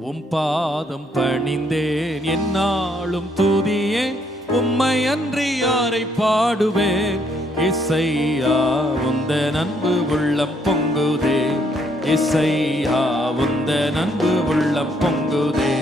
உம் பாதம் பணிந்தேன் என்னாலும் துதியே உம்மை அன்றி யாரை பாடுவேன். இசையா உந்த நன்பு உள்ளம் பொங்குதே. இசையா உந்த நன்பு உள்ளம் பொங்குதே.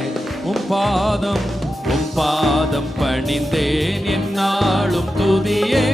உம் பாதம் உம் பாதம் பணிந்தேன் என்னாலும் துதியே.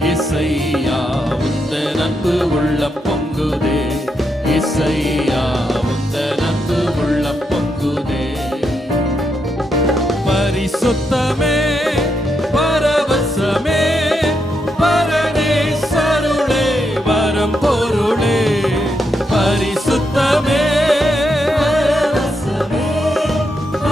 இசையா உந்த நன்பு உள்ள பொங்குதே. இசையா உந்த நன்பு உள்ளம் பொங்குதே. பரிசுத்தமே.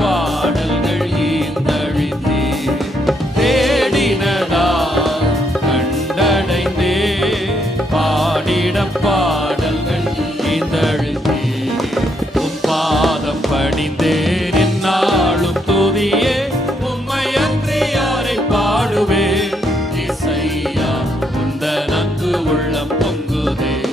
பாடல்கள் ஈந்தழித்தே தேடினதா கண்டடைந்தே பாடிடப்பா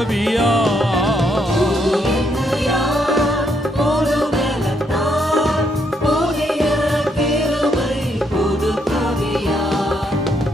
உதவியா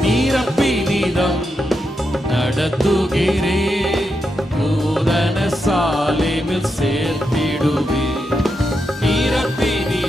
நீரப்பி நீதம் நடத்துகிறே. பூதன சாலையில் சேர்த்திடுவே. நீரப்பி நீ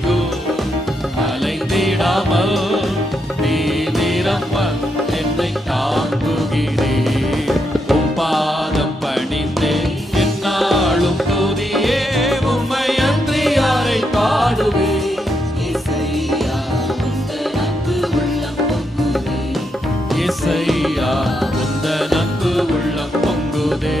இசையா உந்த நன்பு உள்ளம் பொங்குதே.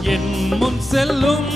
என் செல்லும்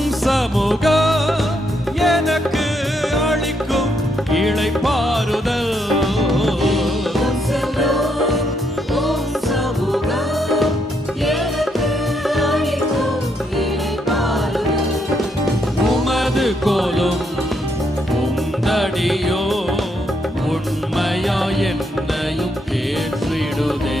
கிருபையா என்னையும் கேட்டிடுதே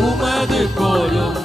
உமது கோலும்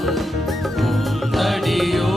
உந்தடியோ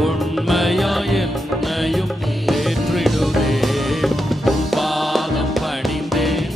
உண்மையா என்னையும் கேட்டிடுதே பாதம் பணிந்தேன்.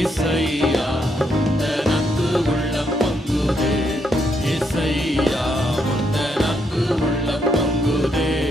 இசையா தனக்கு உள்ள பங்குதே. இசையா உள்ள பங்குதே.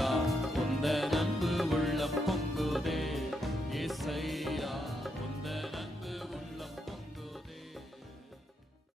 감사합니다.